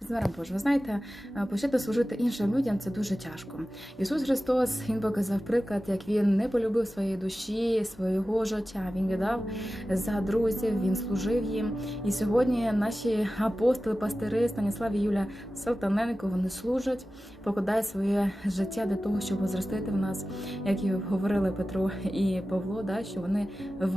З миром ви знаєте, е, почати служити іншим людям це дуже тяжко. Ісус Христос Він показав приклад, як він не полюбив своєї душі, свого життя. Він віддав за друзів, він служив їм. І сьогодні наші апостоли, пастири Станіслав і Юля Салтаненко вони служать, покладають своє життя для того, щоб зростити в нас, як і говорили Петро і Павло, да, що вони в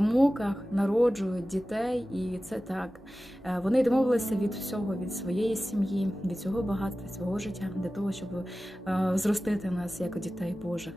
муках народжують дітей, і це так. Е, Вони домовилися від всього, від своєї сім'ї, від цього багатства, свого життя для того, щоб е, зростити нас як дітей Божих.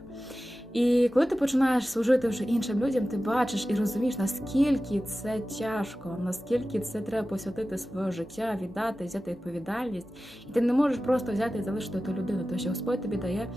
І коли ти починаєш служити вже іншим людям, ти бачиш і розумієш, наскільки це тяжко, наскільки це треба посвятити своє життя, віддати, взяти відповідальність. І ти не можеш просто взяти і залишити ту людину, тому що Господь тобі дає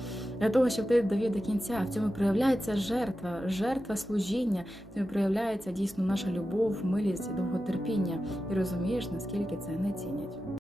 для того, щоб ти довів до кінця. В цьому проявляється жертва, жертва служіння. В цьому проявляється дійсно наша любов, милість, довготерпіння. І розумієш, наскільки це не цінять.